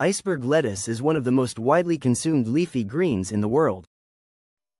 Iceberg lettuce is one of the most widely consumed leafy greens in the world.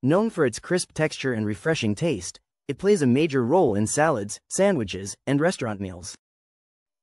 Known for its crisp texture and refreshing taste, it plays a major role in salads, sandwiches, and restaurant meals.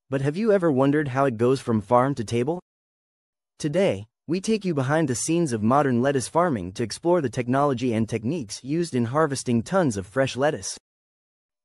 But have you ever wondered how it goes from farm to table? Today, we take you behind the scenes of modern lettuce farming to explore the technology and techniques used in harvesting tons of fresh lettuce.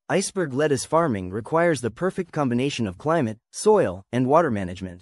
Iceberg lettuce farming requires the perfect combination of climate, soil, and water management.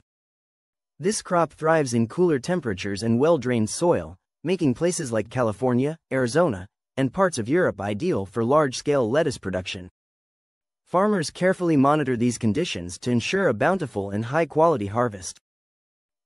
This crop thrives in cooler temperatures and well-drained soil, making places like California, Arizona, and parts of Europe ideal for large-scale lettuce production. Farmers carefully monitor these conditions to ensure a bountiful and high-quality harvest.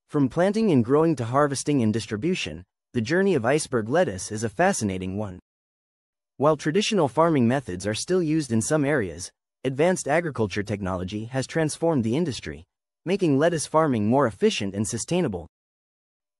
From planting and growing to harvesting and distribution, the journey of iceberg lettuce is a fascinating one. While traditional farming methods are still used in some areas, advanced agriculture technology has transformed the industry, making lettuce farming more efficient and sustainable.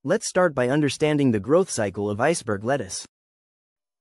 Let's start by understanding the growth cycle of iceberg lettuce.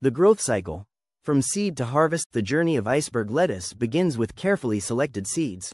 The growth cycle. From seed to harvest, the journey of iceberg lettuce begins with carefully selected seeds.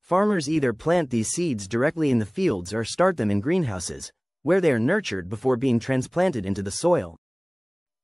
Farmers either plant these seeds directly in the fields or start them in greenhouses, where they are nurtured before being transplanted into the soil.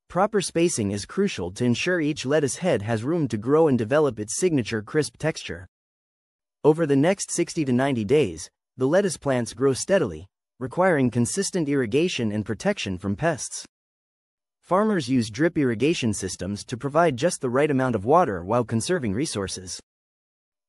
Proper spacing is crucial to ensure each lettuce head has room to grow and develop its signature crisp texture. Over the next 60 to 90 days, the lettuce plants grow steadily, requiring consistent irrigation and protection from pests. Farmers use drip irrigation systems to provide just the right amount of water while conserving resources.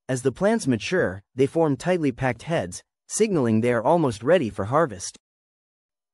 As the plants mature, they form tightly packed heads, signaling they are almost ready for harvest.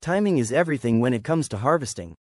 Timing is everything when it comes to harvesting.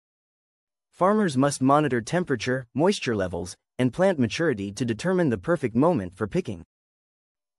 Farmers must monitor temperature, moisture levels, and plant maturity to determine the perfect moment for picking.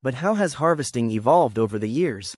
But how has harvesting evolved over the years?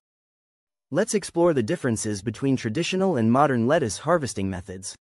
Let's explore the differences between traditional and modern lettuce harvesting methods.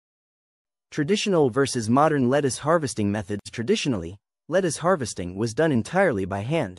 Traditional versus modern lettuce harvesting methods Traditionally, lettuce harvesting was done entirely by hand.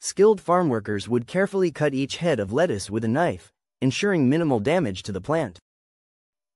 Skilled farm workers would carefully cut each head of lettuce with a knife, ensuring minimal damage to the plant.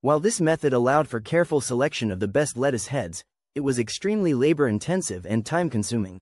While this method allowed for careful selection of the best lettuce heads, it was extremely labor-intensive and time-consuming.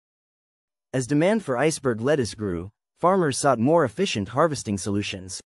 As demand for iceberg lettuce grew, farmers sought more efficient harvesting solutions.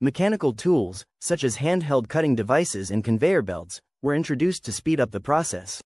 Mechanical tools, such as handheld cutting devices and conveyor belts, were introduced to speed up the process.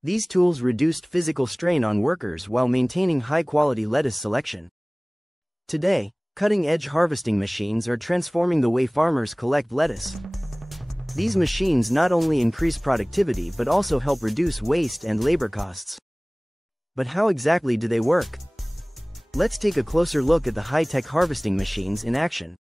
These tools reduced physical strain on workers while maintaining high-quality lettuce selection. Today, cutting-edge harvesting machines are transforming the way farmers collect lettuce. These machines not only increase productivity but also help reduce waste and labor costs. But how exactly do they work? Let's take a closer look at the high-tech harvesting machines in action.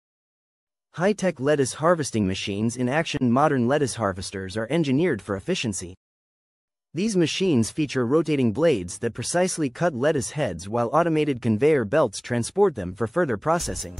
High-tech lettuce harvesting machines in action Modern lettuce harvesters are engineered for efficiency. These machines feature rotating blades that precisely cut lettuce heads while automated conveyor belts transport them for further processing.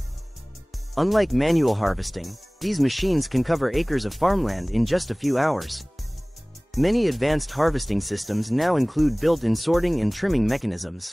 Unlike manual harvesting, these machines can cover acres of farmland in just a few hours. Many advanced harvesting systems now include built-in sorting and trimming mechanisms.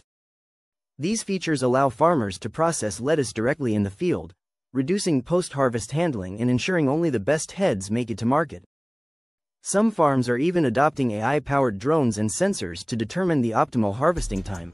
These features allow farmers to process lettuce directly in the field, reducing post-harvest handling and ensuring only the best heads make it to market. Some farms are even adopting AI-powered drones and sensors to determine the optimal harvesting time.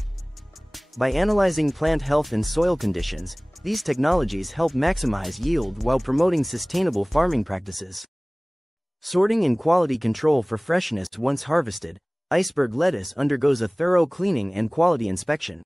By analyzing plant health and soil conditions, these technologies help maximize yield while promoting sustainable farming practices. Sorting and quality control for freshness once harvested, iceberg lettuce undergoes a thorough cleaning and quality inspection.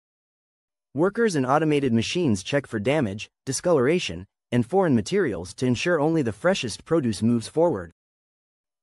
Workers and automated machines check for damage, discoloration, and foreign materials to ensure only the freshest produce moves forward.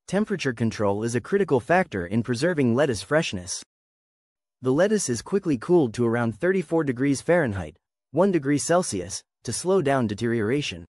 Temperature control is a critical factor in preserving lettuce freshness. The lettuce is quickly cooled to around 34 degrees Fahrenheit, 1 degree Celsius, to slow down deterioration.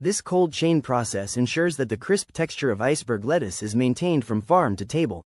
This cold chain process ensures that the crisp texture of iceberg lettuce is maintained from farm to table.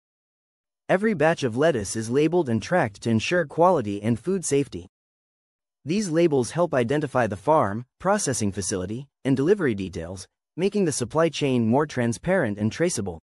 Every batch of lettuce is labeled and tracked to ensure quality and food safety. These labels help identify the farm, processing facility, and delivery details, making the supply chain more transparent and traceable.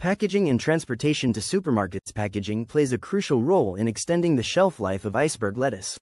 Packaging and transportation to supermarkets packaging plays a crucial role in extending the shelf life of iceberg lettuce.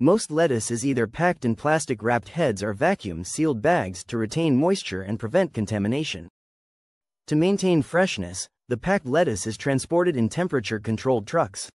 Most lettuce is either packed in plastic-wrapped heads or vacuum-sealed bags to retain moisture and prevent contamination. To maintain freshness, the packed lettuce is transported in temperature-controlled trucks.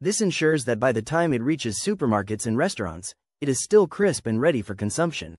This ensures that by the time it reaches supermarkets and restaurants, it is still crisp and ready for consumption.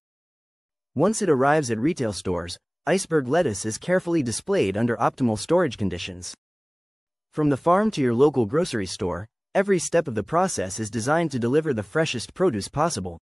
Once it arrives at retail stores, iceberg lettuce is carefully displayed under optimal storage conditions. From the farm to your local grocery store, every step of the process is designed to deliver the freshest produce possible.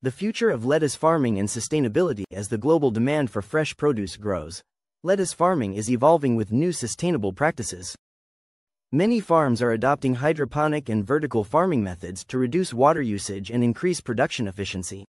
The future of lettuce farming and sustainability as the global demand for fresh produce grows. Lettuce farming is evolving with new sustainable practices. Many farms are adopting hydroponic and vertical farming methods to reduce water usage and increase production efficiency.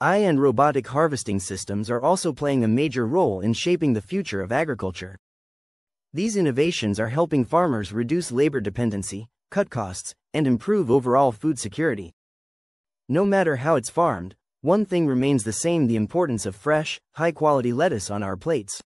AI and robotic harvesting systems are also playing a major role in shaping the future of agriculture. These innovations are helping farmers reduce labor dependency, cut costs, and improve overall food security. No matter how it's farmed, one thing remains the same the importance of fresh, high quality lettuce on our plates.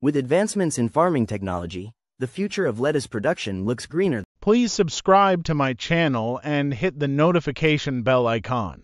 With advancements in farming technology, the future of lettuce production looks greener. Please subscribe to my channel and hit the notification bell icon.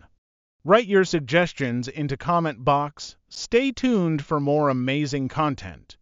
Write your suggestions into comment box. Stay tuned for more amazing content.